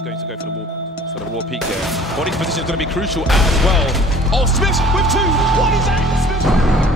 go for the wall, for the raw peek here. Body's position is going to be crucial as well. Oh, Smith with two. What is that? Smith.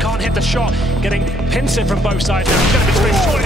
Can't hit the shot. Getting pincer from both sides now. He's going to be too short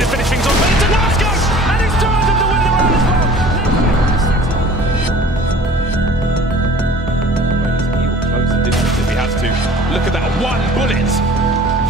Look at that. One bullet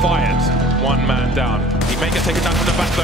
fired. One man down. He may get taken down from the back though.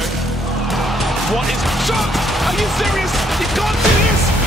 What is shot? Are you serious? You can't do this!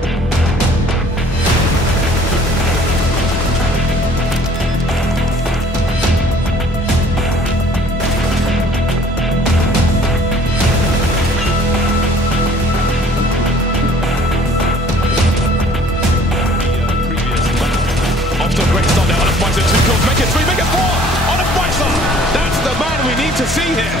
To see here.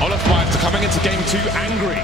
olofmeister coming into game two angry.